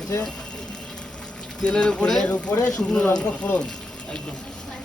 গেছে তেলের উপরে উপরে শুকনো লঙ্কা ফোড়ন। একদম।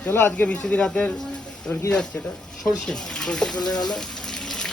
চলো আজকে বৃষ্টিদি রাতের এবার কি যাচ্ছে এটা? সর্ষে। সরষে চলে গেল।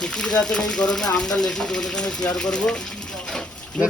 বৃষ্টিদি রাতের এই গরমে আমডাল রেসিপি তোমাদের সঙ্গে শেয়ার করব।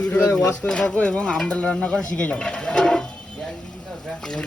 ভিডিওটা ওয়াশ করে থাকো এবং আমডাল রান্না করা শিখে যাব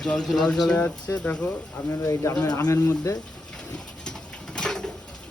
জল জল চলে যাচ্ছে। দেখো আমের এই আমের আমের মধ্যে।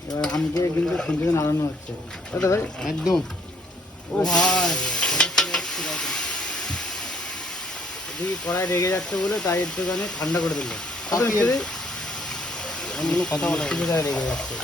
এবার আমকে কিন্তু নাড়ানো হচ্ছে। ভাই? একদম। ও ভাই। কড়াই রেগে যাচ্ছে বলে তাই একটুখানি ঠান্ডা করে দিল। কথা বলা রেগে যাচ্ছে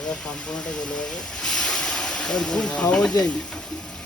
এবার সম্পূর্ণটা চলে যাবে। এবার খুব সহজেই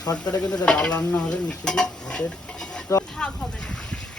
শর্টকাটে ডাল রান্না হবে মিষ্টি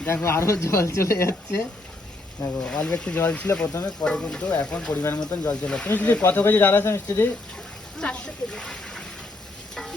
দেখো আরও জল চলে যাচ্ছে। দেখো অল্প একটু জল ছিল প্রথমে পরে কিন্তু এখন পরিমাণ মতন জল চলে যাচ্ছে। কত কেজি ডাল আছে মিষ্টি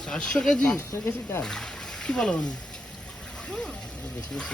চারশো কেজি? পাঁচশো কেজি ডাল। কি বলো উনি? বেশি বেশি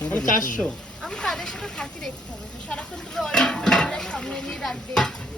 মানে চারশো। আমি তাদের সাথে থাকি দেখতে হবে। সারাক্ষণ তুমি অনেক সামনে নিয়ে রাখবে।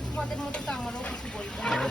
তোমাদের মতো তো আমারও কিছু বলতে হবে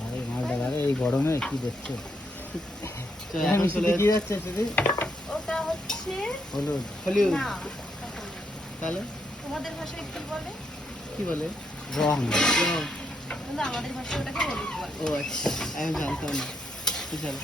ভাই মাল ডাল আরে এই গরমে কি দেখছ? এখন চলে কি যাচ্ছে যাচ্ছে দিদি ওটা হচ্ছে হলুদ। হলিউড তাহলে? তোমাদের ভাষায় কি বলে? কি বলে? রং। ও আচ্ছা আমি জানতাম না। চলো।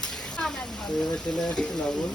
তো এবার চলে যাচ্ছে লবণ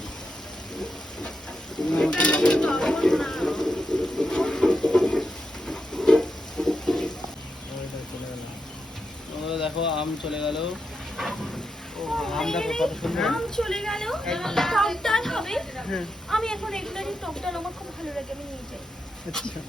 দেখো আম চলে গেল। আম দেখো কত সুন্দর। আম চলে গেল। হবে। আমি এখন রেগুলারই টক ডাল আমার খুব ভালো লাগে আমি নিয়ে যাই। আচ্ছা।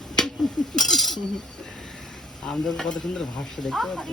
আম কত সুন্দর ভাষ্য দেখতে পাচ্ছ?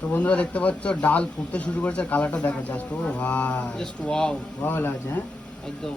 তো বন্ধুরা দেখতে পাচ্ছ ডাল ফুটতে শুরু করেছে কালারটা দেখো জাস্ট ও ভাই। জাস্ট ওয়াও ভালো লাগছে হ্যাঁ? একদম।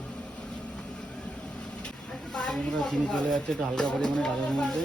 বন্ধুরা চিনি চলে যাচ্ছে একটু হালকা পরিমাণে ডালের মধ্যে।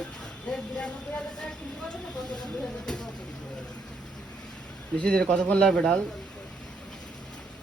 মিষ্টি দিয়ে কতক্ষণ লাগবে ডাল?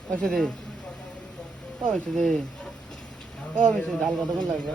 মিষ্টি দি ও মিষ্টি দি ও মিষ্টি ডাল কতক্ষণ লাগবে?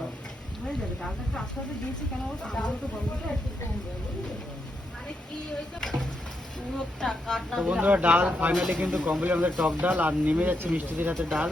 তো বন্ধুরা ডাল ফাইনালি কিন্তু কমপ্লিট আমাদের টক ডাল আর নেমে যাচ্ছে মিষ্টি দিয়ে হাতে ডাল।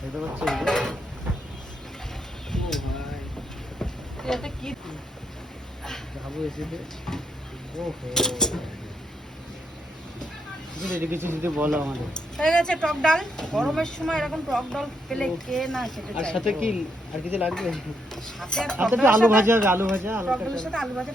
দেখতে পাচ্ছ যাব এসিতে ওহো কিছু যদি কিছু যদি বলো আমাদের হয়ে গেছে টক ডাল। গরমের সময় এরকম টক ডাল পেলে কে না খেতে চায়? সাথে কি আর কিছু লাগবে? সাথে আর সাথে টক একটু ডালের আলু ভাজা আলু ভাজা আলু সাথে আলু ভাজা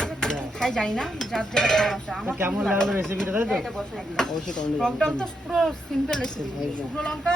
খাই জানি না যার যেটা খাওয়া আছে। আমার কেমন লাগল রেসিপিটা তাই তো? অবশ্যই কমেন্টে টক ডাল তো পুরো সিম্পল রেসিপি শুকনো লঙ্কা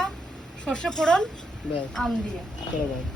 সর্ষে ফোড়ন আম দিয়ে।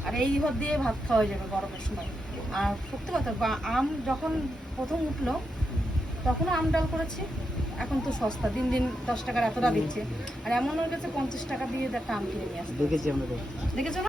আর এই ভাত দিয়ে ভাত খাওয়া যাবে গরমের সময়। আর সত্যি কথা আম যখন প্রথম উঠল তখনও আম ডাল করেছি। এখন তো সস্তা দিন দিন দশ টাকার এতটা দিচ্ছে। আর এমন ওর কাছে পঞ্চাশ টাকা দিয়ে একটা আম কিনে নিয়ে আসছে দেখেছি আমরা। দেখেছ।